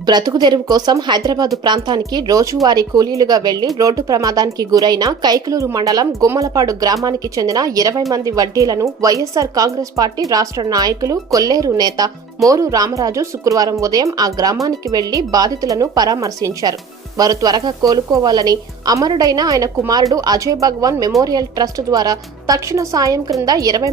బ్రతుకు తెరువు కోసం హైదరాబాద్ ప్రాంతానికి రోజువారీ కూలీలుగా వెళ్ళి రోడ్డు ప్రమాదానికి గురైన కైకలూరు మండలం గుమ్మలపాడు గ్రామానికి చెందిన ఇరవై మంది వడ్డీలను వైఎస్సార్ కాంగ్రెస్ పార్టీ రాష్ట్ర నాయకులు కొల్లేరు నేత మోరు రామరాజు శుక్రవారం ఉదయం ఆ గ్రామానికి వెళ్ళి బాధితులను పరామర్శించారు. వారు త్వరగా కోలుకోవాలని అమరుడైన ఆయన కుమారుడు అజయ్ భగవాన్ మెమోరియల్ ట్రస్ట్ ద్వారా తక్షణ సాయం క్రింద ఇరవై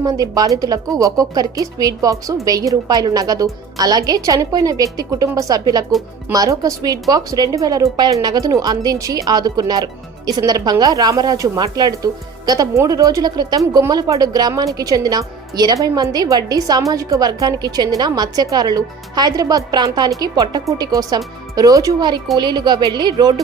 మంది బాధితులకు ఒక్కొక్కరికి స్వీట్ బాక్స్ వెయ్యి రూపాయలు నగదు. అలాగే చనిపోయిన వ్యక్తి కుటుంబ సభ్యులకు మరొక స్వీట్ బాక్స్ రెండు వేల రూపాయల నగదును అందించి ఆదుకున్నారు. ఈ సందర్భంగా రామరాజు మాట్లాడుతూ గత మూడు రోజుల క్రితం గుమ్మలపాడు గ్రామానికి చెందిన ఇరవై మంది వడ్డీ సామాజిక వర్గానికి చెందిన మత్స్యకారులు హైదరాబాద్ ప్రాంతానికి పొట్టకూటి కోసం రోజువారీ కూలీలుగా వెళ్ళి రోడ్డు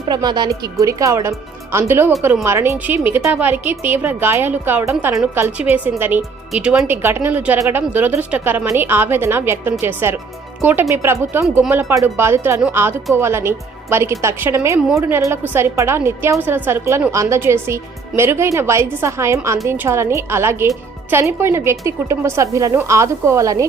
ప్రమాదానికి గురి కావడం అందులో ఒకరు మరణించి మిగతా వారికి తీవ్ర గాయాలు కావడం తనను కలిచివేసిందని ఇటువంటి ఘటనలు జరగడం దురదృష్టకరమని ఆవేదన వ్యక్తం చేశారు. కూటమి ప్రభుత్వం గుమ్మలపాడు బాధితులను ఆదుకోవాలని వారికి తక్షణమే మూడు నెలలకు సరిపడా నిత్యావసర సరుకులను అందజేసి మెరుగైన వైద్య సహాయం అందించాలని అలాగే చనిపోయిన వ్యక్తి కుటుంబ సభ్యులను ఆదుకోవాలని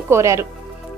కోరారు.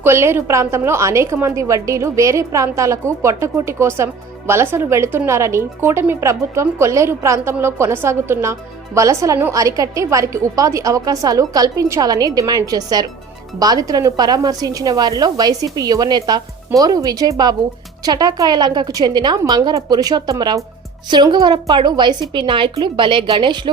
కొల్లేరు ప్రాంతంలో అనేక మంది వడ్డీలు వేరే ప్రాంతాలకు పొట్టకూటి కోసం వలసలు వెళుతున్నారని కూటమి ప్రభుత్వం కొల్లేరు ప్రాంతంలో కొనసాగుతున్న వలసలను అరికట్టి వారికి ఉపాధి అవకాశాలు కల్పించాలని డిమాండ్ చేశారు. బాధితులను పరామర్శించిన వారిలో వైసీపీ యువనేత మోరు విజయబాబు చటాకాయలంకకు చెందిన మంగర పురుషోత్తమరావు. శృంగవరప్పాడు వైసీపీ నాయకులు బలే గణేష్లు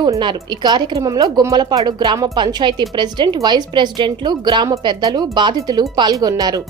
ఉన్నారు. ఈ కార్యక్రమంలో గుమ్మలపాడు గ్రామ పంచాయతీ ప్రెసిడెంట్ వైస్ ప్రెసిడెంట్లు గ్రామ పెద్దలు బాధితులు పాల్గొన్నారు.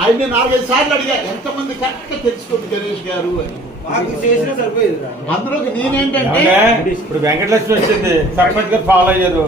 ఆయన నాలుగైదు సార్లు అడిగా ఎంతమంది కరెక్ట్ తెలుసుకోండి గణేష్ గారు? అని. మాకు చేసినా సరిపోయేది అందులోకి నేనేంటంటే ఏమంటే ఇప్పుడు వెంకటలక్ష్మి వచ్చింది సర్పంచ్ గారు ఫాలో అయ్యారు.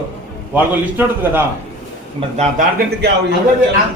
వాళ్ళకు లిస్ట్ ఉంటుంది కదా. మరి దానికంటే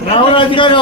రామరాజు గారు.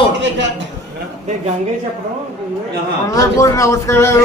గంగే చెప్పడం నమస్కారాలు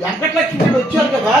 వెంకటలక్ష్మి వచ్చారు కదా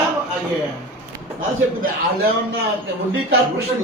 చెప్పింది వాళ్ళు ఏమన్నా వడ్డీ కార్పొరేషన్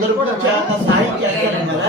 సాయం చేస్తారన్నారా?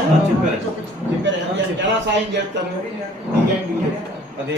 సాయం చేస్తారు? అది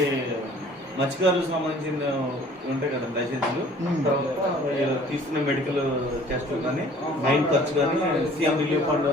మత్స్యకారులకు సంబంధించిన ఉంటాయి కదా లైసెన్సులు. తీసుకున్న మెడికల్ టెస్ట్ కానీ నైన్ ఖర్చు కానీ సీఎం రిలీఫ్ ఫండ్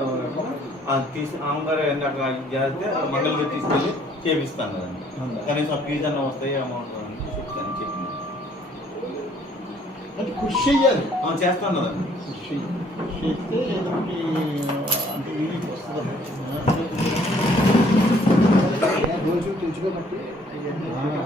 తీసి ఆమెగారు అక్కడ చేస్తే మంగళగిరి తీసుకెళ్ళి చేపిస్తాను కదండి కనీసం ఫీజు అన్న వస్తాయి అమౌంట్ చెప్తాను చెప్పింది అంటే కృషి చెయ్యాలి ఆ, చేస్తాను కదండి కృషి చేస్తే మనకి అంటే రిలీఫ్ వస్తుంది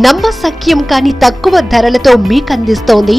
నమ్మసక్యం కాని తక్కువ ధరలతో మీకందిస్తోంది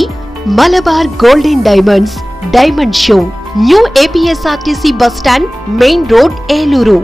Malabar golden diamonds diamond show new APSRTC bus stand main road Eluru.